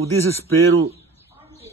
o desespero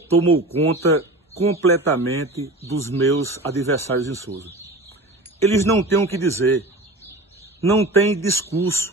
tomou conta completamente dos meus adversários em Souza. Eles não têm o que dizer, não têm discurso,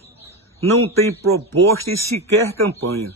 não têm proposta e sequer campanha.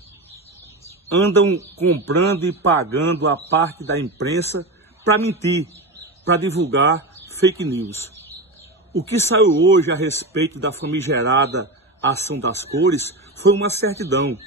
Andam comprando e pagando a parte da imprensa para mentir, para divulgar fake news. O que saiu hoje a respeito da famigerada ação das cores foi uma certidão.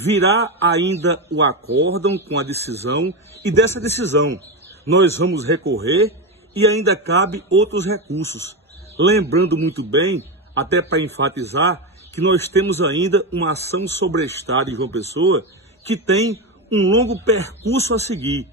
Virá ainda o acórdão com a decisão e dessa decisão nós vamos recorrer e ainda cabe outros recursos. Lembrando muito bem, até para enfatizar, que nós temos ainda uma ação sobre Estado em João Pessoa que tem um longo percurso a seguir.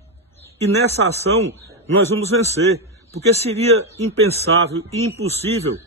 E nessa ação nós vamos vencer, porque seria impensável e impossível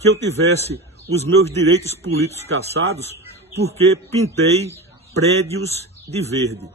que eu tivesse os meus direitos políticos caçados porque pintei prédios de verde.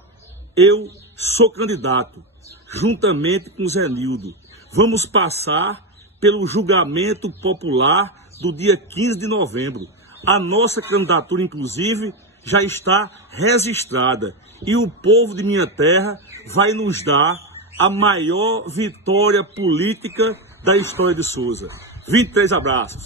Eu sou candidato, juntamente com Zé Nildo. Vamos passar pelo julgamento popular do dia 15 de novembro. A nossa candidatura, inclusive, já está registrada e o povo de minha terra vai nos dar a maior vitória política da história de Souza. 23 abraços.